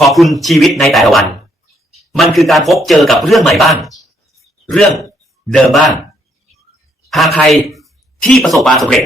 ขอบคุณชีวิตในแต่ละวัน มันคือการพบเจอกับเรื่องใหม่บ้าง เรื่องเดิมบ้าง หากใครที่ประสบความสำเร็จ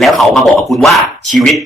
แล้วเขามาบอกกับคุณว่าชีวิต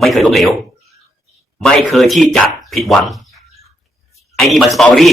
ไม่เคยล้มเหลว ไม่เคยที่จะผิดหวัง ไอ้นี่มันสตอรี่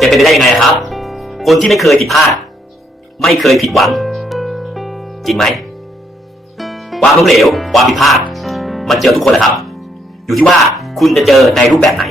จะเป็นไปได้ยังไงครับ คนที่ไม่เคยผิดพลาด ไม่เคยผิดหวัง จริงไหมความล้มเหลว ความผิดพลาด มันเจอทุกคนแหละครับ อยู่ที่ว่าคุณจะเจอในรูปแบบไหน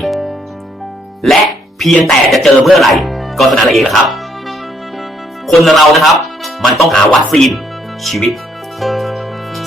และเพียงแต่จะเจอเมื่อไหร่ก็เท่านั้นเองนะครับ คนเรานะครับ มันต้องหาวัคซีนชีวิต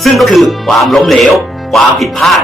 ซึ่งก็คือความล้มเหลว ความผิดพลาด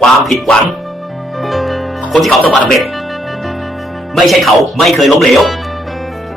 ความผิดหวัง คนที่เขาประสบความสำเร็จ ไม่ใช่เขาไม่เคยล้มเหลว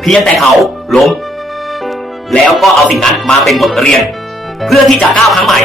เพียงแต่เขาล้ม แล้วก็เอาสิ่งนั้นมาเป็นบทเรียน เพื่อที่จะก้าวครั้งใหม่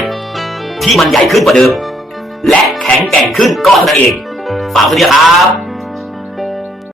ที่มันใหญ่ขึ้นกว่าเดิม และแข็งแกร่งขึ้นก็เท่านั้นเองฝากเพื่อนด้วยครับ